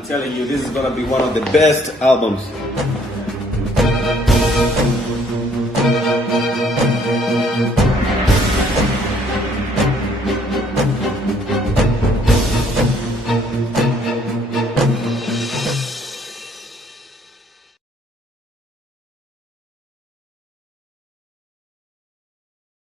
I'm telling you, this is gonna be one of the best albums.